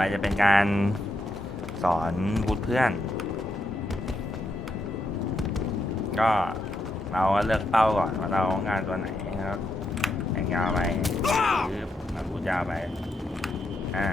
ไปจะเป็นการสอนบูทเพื่อน ก็เราก็เลือกเป้าก่อนว่าเรางารตัวไหนครับแข่งยาวไปหรือมาบูทยาวไป อ่า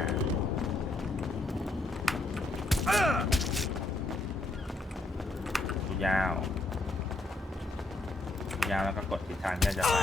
บูทยาวบูยาวแล้วก็กดทิศทางที่เราจะไป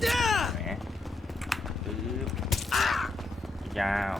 เห็นไหมปึ๊บ ยาว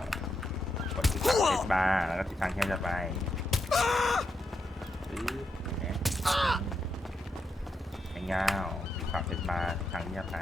กดที่สเปซบาร์แล้วก็ทิศทางที่เราจะไปปึ๊บเห็นไหมแขงยาวปรับเป็นบาร์ทิศทางที่จะไป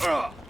สำ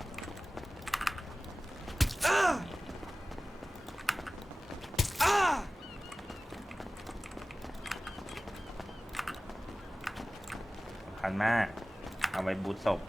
คัญมาก เอาไว้บูทศพ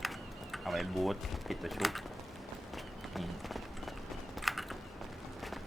เอาไว้บูทปิดตัวชุบนี่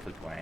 ฝึกไว้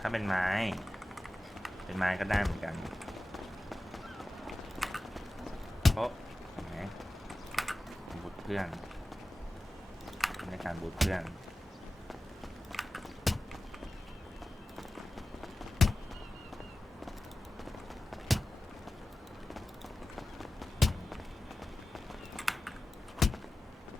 ถ้าเป็นไม้ เป็นไม้ก็ได้เหมือนกัน โป๊ะเห็นไหมบูทเพื่อนในการบูทเพื่อน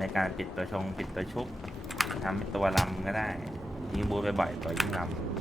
ในการปิดตัวชงปิดตัวชุบทำเป็นตัวลำก็ได้ยิงบูไปบ่อยตัวยิ่งลำ